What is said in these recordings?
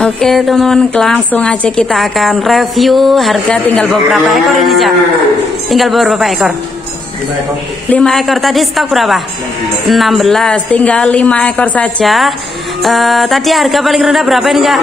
Oke teman-teman langsung aja kita akan review harga tinggal beberapa ekor ini Cak. Tinggal beberapa ekor. 5 ekor. Tadi stok berapa? 16 tinggal 5 ekor saja. Uh, Tadi harga paling rendah berapa ini Cak?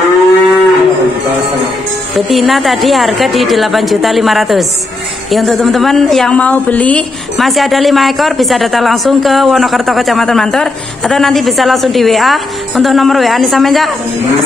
Betina tadi harga di 8 juta 500 Ya untuk teman-teman yang mau beli Masih ada 5 ekor bisa datang langsung ke Wonokerto Kecamatan Mantor Atau nanti bisa langsung di WA Untuk nomor WA ini sampai Cak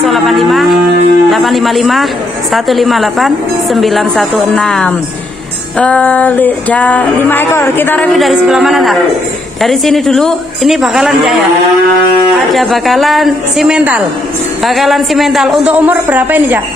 085 855 158 916 uh, da, lima ekor kita review dari sebelah mana nak? Dari sini dulu, ini bakalan jaya. Ada bakalan simental, bakalan simental. Untuk umur berapa ini cak?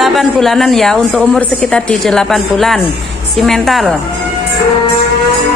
8 bulanan ya, untuk umur sekitar di 8 bulan. Simental.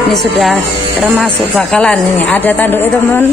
Ini sudah termasuk bakalan ini. Ada tanduk itu teman.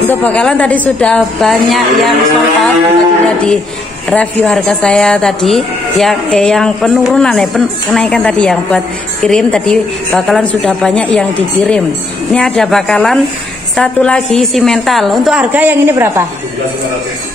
Untuk bakalan tadi sudah banyak yang sold out sudah di review harga saya tadi yang eh, yang penurunan ya pen, kenaikan tadi yang buat kirim tadi bakalan sudah banyak yang dikirim. Ini ada bakalan satu lagi simental untuk harga yang ini berapa?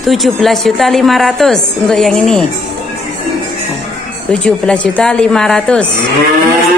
17 juta 500 untuk yang ini. 17 juta 500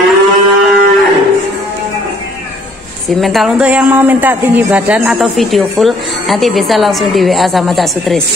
simental untuk yang mau minta tinggi badan atau video full nanti bisa langsung di WA sama Cak Sutris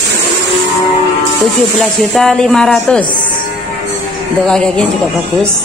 17 juta 500 untuk kaki juga bagus.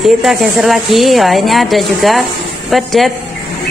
Kita geser lagi. Wah, ini ada juga pedet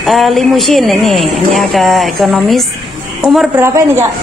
uh, limusin ini. Ini agak ekonomis. Umur berapa ini kak?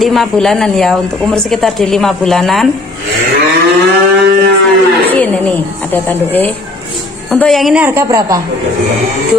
Lima bulanan ya. Untuk umur sekitar di lima bulanan. Limusin ini ada tanduk E. Untuk yang ini harga berapa? 12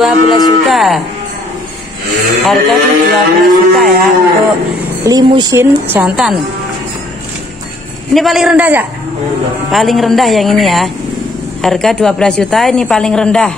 juta harga 12 juta ya untuk limusin jantan. Ini paling rendah ya? Paling rendah yang ini ya. Harga 12 juta ini paling rendah.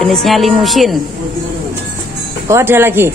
Jenisnya limusin. Oh ada lagi.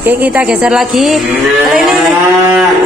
Oke kita geser lagi. Oh, ini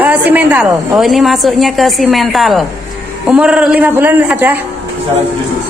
uh, simental. Oh ini masuknya ke simental. Umur 5 bulan ada?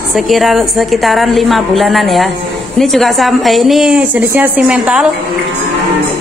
Sekitar sekitaran 5 bulanan ya. Ini juga sama, eh, ini jenisnya simental.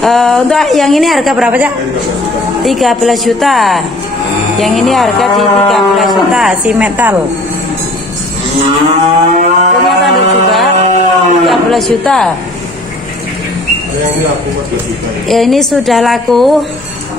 Uh, untuk yang ini harga berapa cak? 13 juta. Yang ini harga di 13 juta simental. Punya tadi juga 13 juta. Ya ini sudah laku.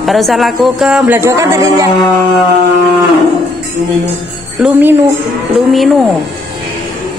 Barusan laku ke beladokan tadi ya. Luminu, Luminu.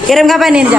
Kirim kapan ini?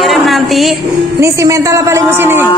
Kirim nanti. Ini simental apa limusin ini?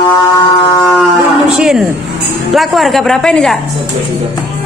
Limusin. Laku harga berapa ini, Cak?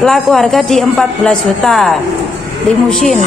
Laku harga di 14 juta. Limusin.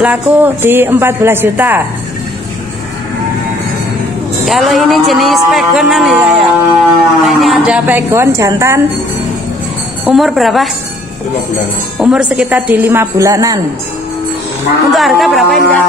Laku di 14 juta. Kalau ini jenis pegonan ya, ya. Nah, ini ada pegon jantan. Umur berapa? 5 bulanan. Umur sekitar di 5 bulanan. Untuk harga berapa ini, Cak?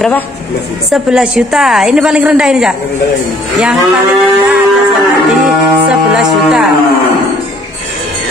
Berapa? 11 juta. Ini paling rendah ini, Cak? Yang paling rendah ada di 11 juta.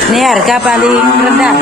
Ini harga paling rendah.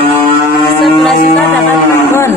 11 juta dapat pegon.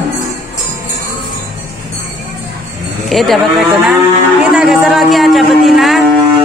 Oke, dapat pegonan. Kita geser lagi ada betina.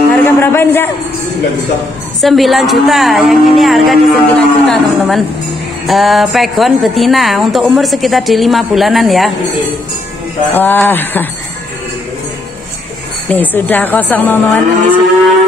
Harga berapa ini, Cak? 9 juta. Yang ini harga di 9 juta, teman-teman uh, pegon betina untuk umur sekitar di lima bulanan ya. Wah. Nih sudah kosong teman-teman. Ini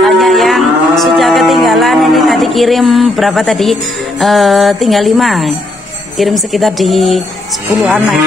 banyak yang sudah ketinggalan. Ini tadi kirim berapa tadi? Uh, tinggal lima. Kirim sekitar di 10 anak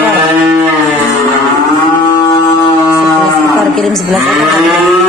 11 ekor kirim 11 ekor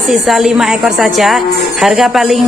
sisa 5 ekor saja. Harga paling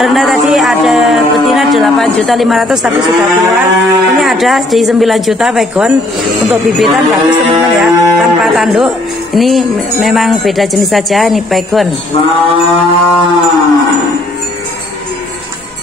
rendah tadi ada betina 8 juta 500 tapi sudah keluar. Ini ada di 9 juta pegon untuk bibitan bagus teman-teman ya, tanpa tanduk. Ini memang beda jenis saja ini pegon.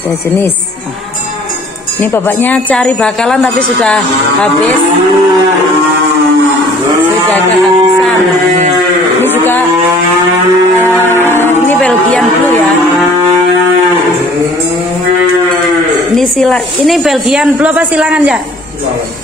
Beda jenis. Ini bapaknya cari bakalan tapi sudah habis. Sudah kehabisan. Ini juga ini Belgian blue ya. Ini sila, ini Belgian blue apa silangan ya?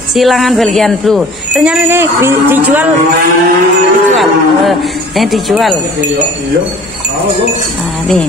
Silangan Belgian Blue. Ternyata ini di- dijual dijual. Eh, ini dijual. Nah, nih.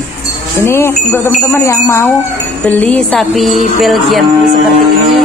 Ini untuk teman-teman yang mau beli sapi Belgian Blue seperti ini.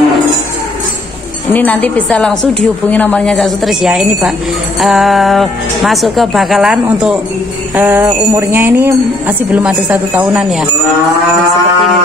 Ini nanti bisa langsung dihubungi nomornya Cak Sutris ya. Ini Pak eh, masuk ke bakalan untuk eh, umurnya ini masih belum ada satu tahunan ya. Nah, seperti ini.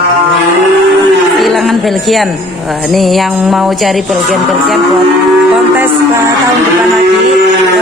Silangan Belgian. Wah, nih yang mau cari Belgian Belgian buat kontes eh, tahun depan lagi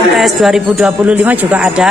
kontes 2025 juga ada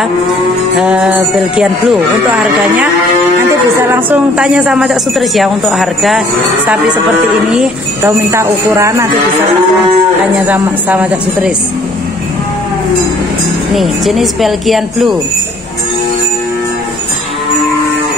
eh, Belgian Blue. Untuk harganya nanti bisa langsung tanya sama Cak Sutris ya untuk harga sapi seperti ini atau minta ukuran nanti bisa langsung tanya sama sama Cak Sutris. Nih jenis Belgian Blue.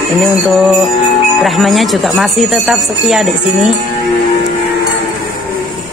Ini untuk Brahmanya juga masih tetap setia di sini.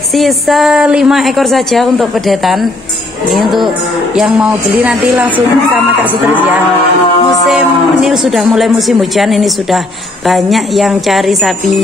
Sisa 5 ekor saja untuk pedetan. Ini untuk yang mau beli nanti langsung sama Kak Sutris ya. Musim ini sudah mulai musim hujan, ini sudah banyak yang cari sapi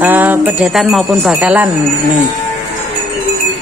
eh, pedetan maupun bakalan. Nih.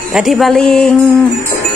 Tadi paling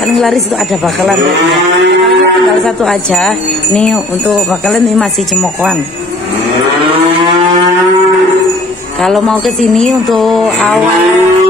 paling laris itu ada bakalan. Tinggal satu aja. Nih untuk bakalan ini masih cemokoan. Kalau mau ke sini untuk awal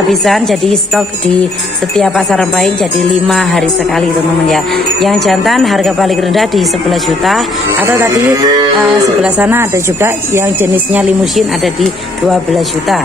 kehabisan jadi stok di setiap pasaran paing jadi lima hari sekali teman-teman ya. Yang jantan harga paling rendah di 11 juta atau tadi eh, sebelah sana ada juga yang jenisnya limusin ada di 12 juta.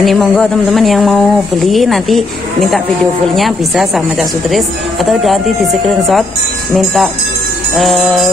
Ini monggo teman-teman yang mau beli nanti minta video fullnya bisa sama Cak Sutris atau nanti di screenshot minta eh,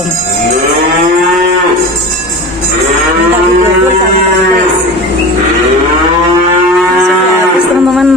minta video full sama Cak. Sudah habis teman-teman.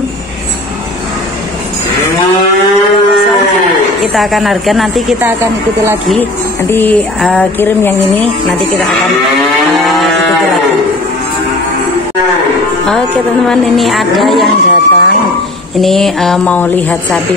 Kita akan harga nanti kita akan ikuti lagi. Nanti eh, kirim yang ini nanti kita akan eh, ikuti lagi. Oke teman-teman ini ada yang datang. Ini eh, mau lihat sapi.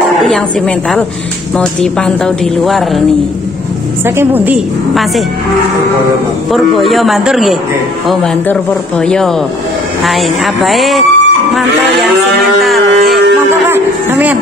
Sapi yang simental mau dipantau di luar nih. Saking pundi? Masih? Purboyo mantur nggih? Oh mantur Purboyo. Nah ini abae mantau yang simental. Nggih monggo Pak. Amin.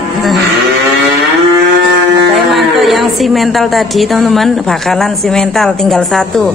Abae mantau yang simental tadi teman-teman. Bakalan simental tinggal satu.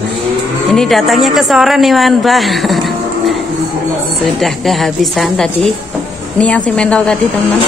Ini datangnya ke sore nih Wan Bah sudah kehabisan tadi. Ini yang simental tadi teman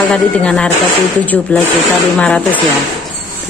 simental tadi dengan harga 17 juta 500 ya.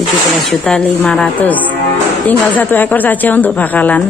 17 juta 500 tinggal satu ekor saja untuk bakalan.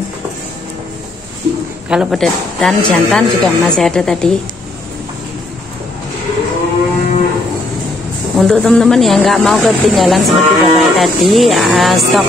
Kalau pedetan jantan juga masih ada tadi. Untuk teman-teman yang nggak mau ketinggalan seperti bapak tadi, uh, stok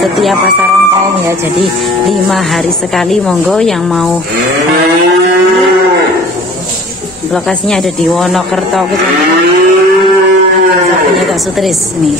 setiap pasaran kaum ya. Jadi lima hari sekali, monggo yang mau. Lokasinya ada di Wonokerto, kecamatan sapinya Kak Sutris nih.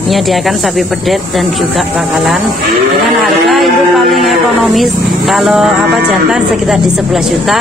Menyediakan sapi pedet dan juga bakalan dengan harga itu paling ekonomis. Kalau apa jantan sekitar di 11 juta,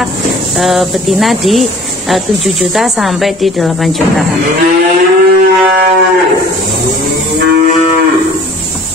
eh, betina di eh, 7 juta sampai di 8 juta.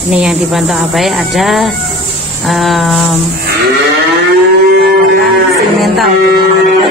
Ini yang dipantau apa ya? Ada um, simental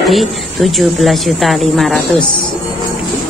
di 17 juta 500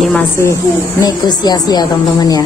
ini masih negosiasi ya teman-teman ya.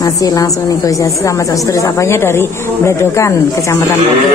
Masih langsung negosiasi sama Costris apanya dari Bledokan Kecamatan Bogor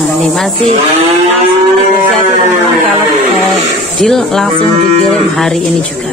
nah ini masih langsung negosiasi teman-teman. Kalau eh, deal langsung dikirim hari ini juga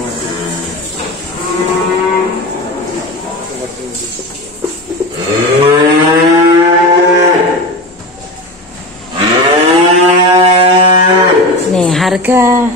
Nih harga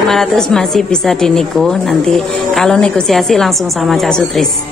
500 masih bisa dinego nanti kalau negosiasi langsung sama Cak Sutris.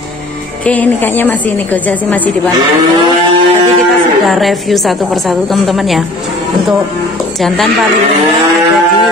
Oke ini kayaknya masih negosiasi masih dibantu. Tadi kita sudah review satu persatu teman-teman ya. Untuk jantan paling rendah ada di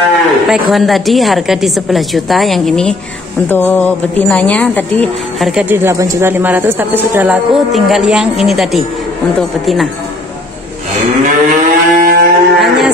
Pegon tadi harga di 11 juta yang ini untuk betinanya tadi harga di 8 juta 500 tapi sudah laku tinggal yang ini tadi untuk betina.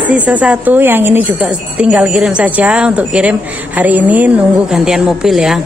Sisa satu yang ini juga tinggal kirim saja untuk kirim hari ini nunggu gantian mobil ya.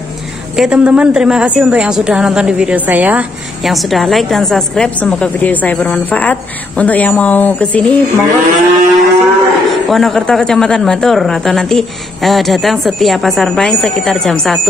Oke teman-teman terima kasih untuk yang sudah nonton di video saya Yang sudah like dan subscribe. Semoga video saya bermanfaat. Untuk yang mau ke sini monggo Wonokerto Kecamatan Batur Atau nanti eh, datang setiap pasar Pahing sekitar jam 1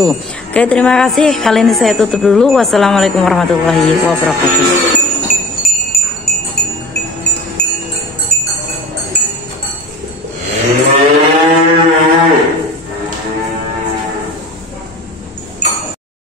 Oke terima kasih. Kali ini saya tutup dulu. Wassalamualaikum warahmatullahi wabarakatuh